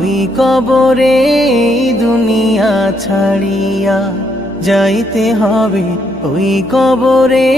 ওই কবরে দুনিয়া ছাড়িয়া যাইতে হবে। ওই কবরে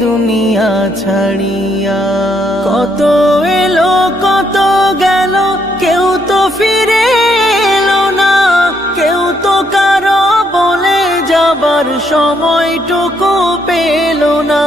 দুনিয়া ছাড়িয়া। কত এলো, কত গেল, কেউ তো ফিরে এলো না। কেউ তো কারও বলে যাবার সময়টুকু পেল না।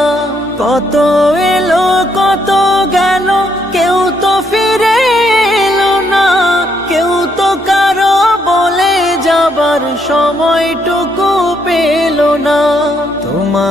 কত এলো, কত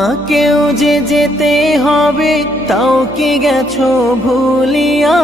তোমাকেও যে যেতে হবে, তাও কি গেছো ভুলিয়া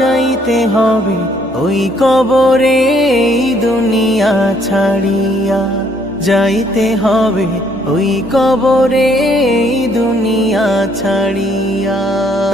যাইতে হবে? ওই কবরে দুনিয়া ছাড়িয়া যাইতে হবে। ওই কবরে দুনিয়া ছাড়িয়া।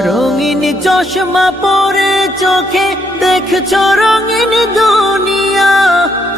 রঙিন চশমা পরে চোখে দেখছ রঙিন দুনিয়া,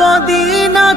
কদিন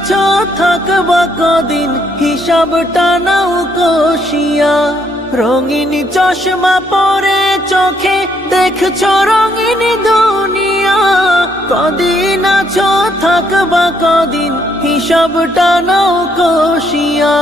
আছো, থাকবা কদিন? হিসাবটা নাও কষিয়া। রঙিন চশমা পরে চোখে দেখছ রঙিন দুনিয়া। কদিন আছো, থাকবা কদিন? হিসাবটা নাও কষিয়া।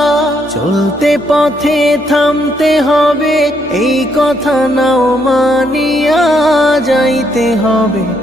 চলতে পথে থামতে হবে, এই কথা নাও মানিয়া যাইতে হবে।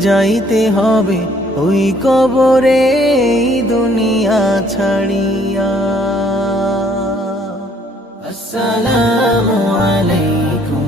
যাইতে হবে ওই কবরে দুনিয়া ছাড়িয়া। আসসালামু আলাইকুম।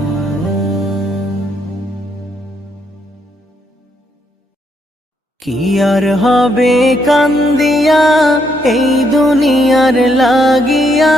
কি আর হবে কান্দিয়া, এই দুনিয়ার লাগিয়া?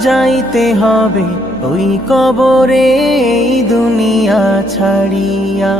যাইতে হবে ওই কবরে, এই দুনিয়া ছাড়িয়া।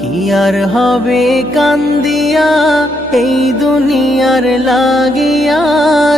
কি আর হবে কান্দিয়া? এই দুনিয়ার লাগিয়া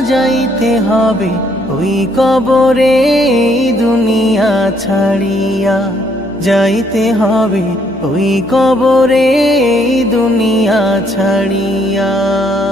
যাইতে হবে। ওই কবরে এই দুনিয়া ছাড়িয়া যাইতে হবে। ওই কবরে এই দুনিয়া ছাড়িয়া।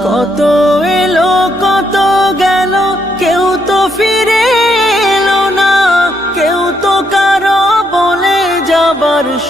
কত এলো, কত গেল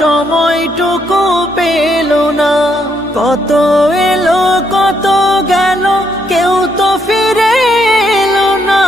সময়টুকু পেল না। কত এলো, কত গেল, কেউ তো ফিরে এলো না।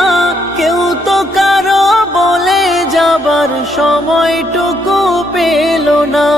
কেউ তো কারও বলে যাবার সময়টুকু পেল না।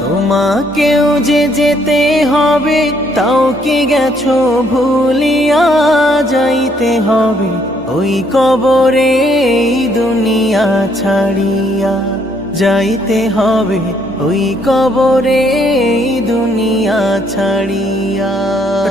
তোমাকেও যে যেতে হবে, তাও কি গেছো ভুলিয়া যাইতে হবে। ওই কবরে দুনিয়া ছাড়িয়া যাইতে হবে ওই কবরে দুনিয়া ছাড়িয়া।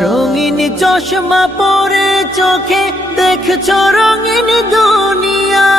রঙিন চশমা পরে চোখে দেখছ রঙিন দুনিয়া।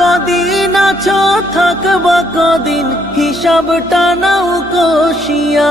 কদিন আছো, থাকবা কদিন, হিসাবটা নাও কষিয়া।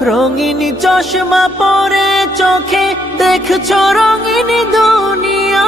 রঙিন চশমা পরে চোখে দেখছ রঙিন দুনিয়া।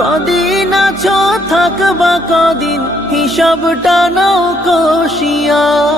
কদিন আছো, থাকবা কদিন হিসাবটা নাও কষিয়া।